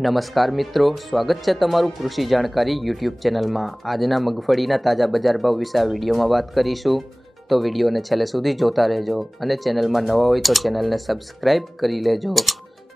નમસ્કાર મિત્રો, સ્વાગત છે તમારું કૃષિ જાણકારી યુટ્યુબ ચેનલમાં. આજના મગફળીના તાજા બજાર ભાવ વિશે આ વિડીયોમાં વાત કરીશું. તો વિડીયોને છેલ્લે સુધી જોતા રહેજો અને ચેનલમાં નવા હોય તો ચેનલને સબસ્ક્રાઈબ કરી લેજો,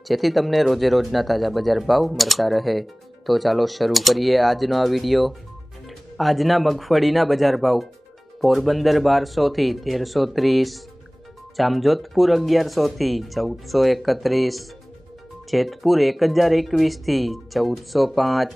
જેથી તમને રોજે રોજના તાજા બજાર ભાવ મળતા રહે. તો ચાલો શરૂ કરીએ આજનો આ વીડિયો. આજના મગફળીના બજાર ભાવ. પોરબંદર બારસોથી તેરસો ત્રીસ, જામજોધપુર અગિયારસોથી ચૌદસો એકત્રીસ જેતપુર એક હજાર એકવીસથી ચૌદસો પાંચ,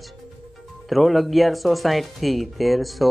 ધ્રોલ અગિયારસો સાહીઠથી તેરસો,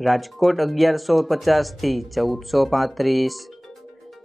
રાજકોટ અગિયારસો પચાસથી ચૌદસો પાંત્રીસ,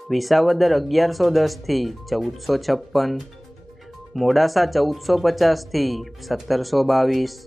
વિસાવદર અગિયારસો દસથી ચૌદસો છપ્પન, મોડાસા ચૌદસો પચાસથી સત્તરસો બાવીસ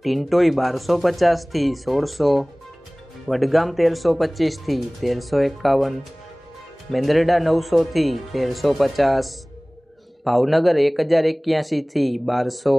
ટિન્ટોઈ બારસો પચાસથી સોળસો, વડગામ તેરસો પચીસથી તેરસો એકાવન, મેંદરડા નવસોથી તેરસો પચાસ ભાવનગર એક હજાર એક્યાસીથી બારસો,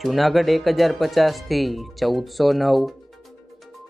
જુનાગઢ એક હજાર પચાસથી ચૌદસો નવ,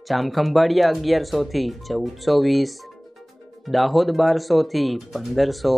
જામખંભાળિયા અગિયારસોથી ચૌદસો વીસ, દાહોદ બારસોથી પંદરસો,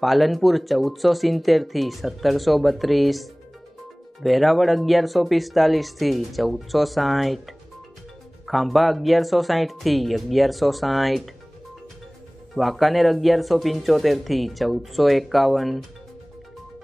પાલનપુર ચૌદસો સિત્તેરથી સત્તરસો બત્રીસ, વેરાવળ અગિયારસો પિસ્તાલીસથી ચૌદસો સાઠ, ખાંભા અગિયારસો સાઠથી અગિયારસો સાઠ વાંકાનેર અગિયારસો પંચોતેરથી ચૌદસો એકાવન,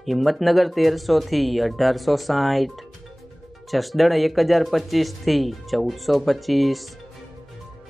હિંમતનગર તેરસોથી અઢારસો સાઠ, જસદણ એક હજાર પચીસથી ચૌદસો પચીસ,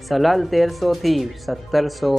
સલાલ તેરસોથી સત્તરસો,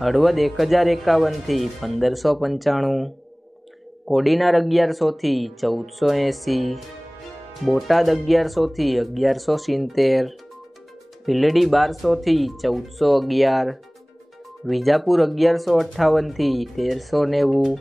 હળવદ એક હજાર એકાવનથી પંદરસો પંચાણું, કોડીનાર અગિયારસોથી ચૌદસો એંસી, બોટાદ અગિયારસોથી અગિયારસો સિત્તેર ભીલડી બારસોથી ચૌદસો અગિયાર વિજાપુર અગિયારસો અઠ્ઠાવનથી તેરસો નેવું.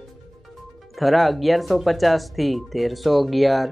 થરા અગિયારસો પચાસથી તેરસો અગિયાર.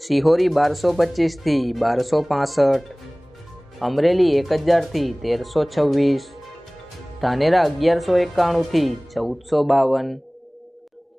સિહોરી બારસો પચીસથી બારસો પાસઠ. અમરેલી એક હજારથી તેરસો છવ્વીસ. ધાનેરા અગિયારસો એકાણુંથી ચૌદસો બાવન.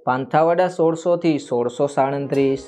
પાંથાવાડા સોળસોથી સોળસો સાડત્રીસ.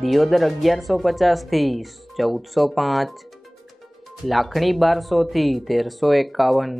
દિયોદર અગિયારસો પચાસથી ચૌદસો પાંચ. લાખણી બારસોથી તેરસો એકાવન,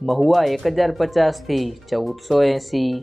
મહુવા એક હજાર પચાસથી ચૌદસો એંસી,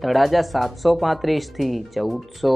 તળાજા સાતસો પાંત્રીસથી ચૌદસો,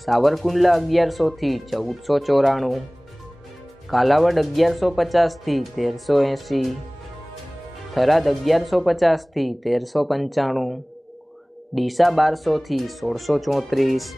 સાવરકુંડલા અગિયારસોથી ચૌદસો ચોરાણું, કાલાવડ અગિયારસો પચાસથી તેરસો એંસી, થરાદ અગિયારસો પચાસથી તેરસો પંચાણું, ડીસા બારસોથી સોળસો ચોત્રીસ.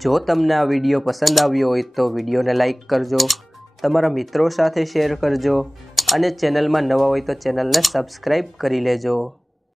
જો તમને આ વીડિયો પસંદ આવ્યો હોય તો વિડીયોને લાઈક કરજો તમારા મિત્રો સાથે શેર કરજો અને ચેનલમાં નવા હોય તો ચેનલને સબસ્ક્રાઈબ કરી લેજો.